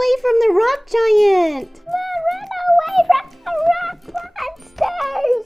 away from the rock giant! Mom, run away from the rock monsters!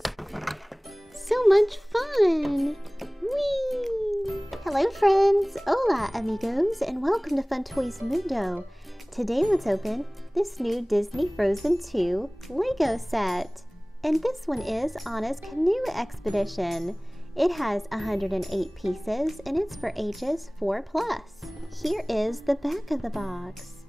So much fun! Whee! Hello friends! Hola amigos and welcome to Fun Toys Mundo. Today let's open this new Disney Frozen 2 Lego set. And this one is Anna's Canoe Expedition. It has 108 pieces and it's for ages 4 plus. Here is the back of the box.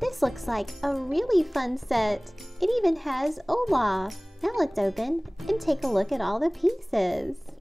This looks like a really fun set. It even has Olaf. Now let's open and take a look at all the pieces. the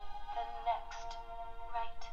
next right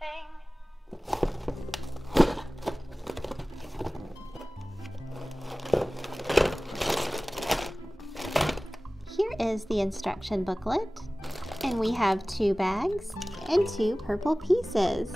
thing. Here is the instruction booklet. And we have two bags and two purple pieces.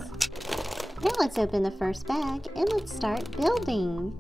Now let's open the first bag and let's start building.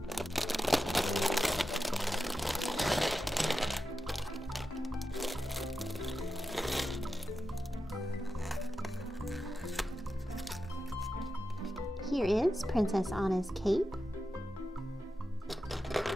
Here is Princess Anna's cape.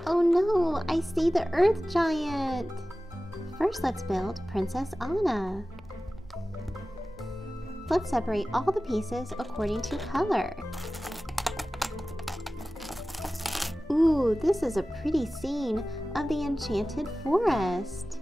Oh no, I see the earth giant. First, let's build Princess Anna. Let's separate all the pieces according to color. Ooh, this is a pretty scene of the Enchanted Forest.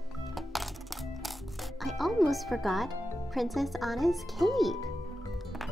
I almost forgot Princess Anna's cape.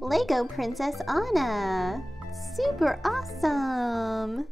Lego Princess Anna! Super awesome!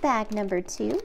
Bag number two.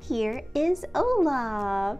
Here is Olaf.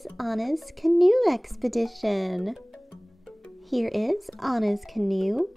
Is Anna's canoe expedition. Here is Anna's canoe.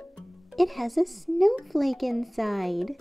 It has a snowflake inside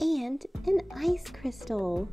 and an ice crystal.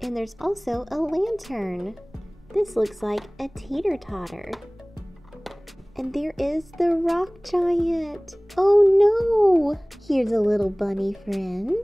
And there's also a lantern. This looks like a teeter totter. And there is the rock giant. Oh no! Here's a little bunny friend.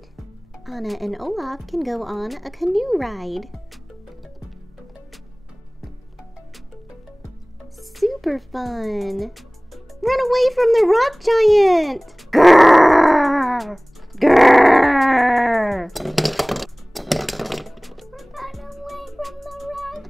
Anna and Olaf can go on a canoe ride. Super fun! Run away from the rock giant! Grrr! Grrr! Run away from the rock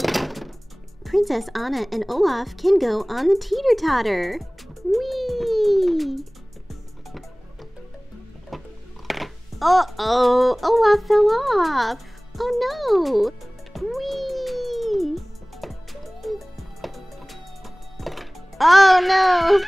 giant. Princess Anna and Olaf can go on the teeter totter. Whee! Uh oh, Olaf fell off. Oh no! Oh no!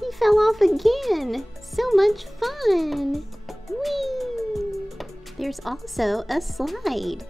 He fell off again. So much fun. Whee! There's also a slide.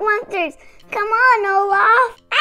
Monsters. Come on, Olaf. Ah!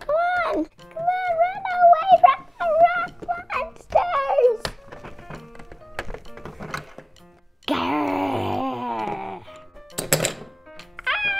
Come on, come on, run away from the rock monsters. Grrr. Ah!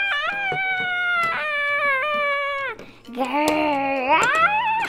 Grrr. Ah!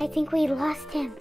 I think we lost him.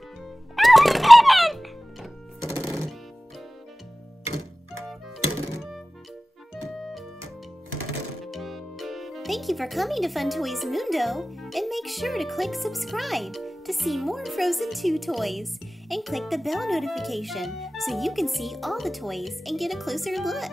For coming to Fun Toys Mundo, and make sure to click subscribe to see more Frozen 2 toys, and click the bell notification so you can see all the toys and get a closer look.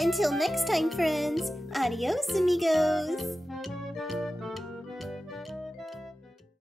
Until next time, friends, adios, amigos!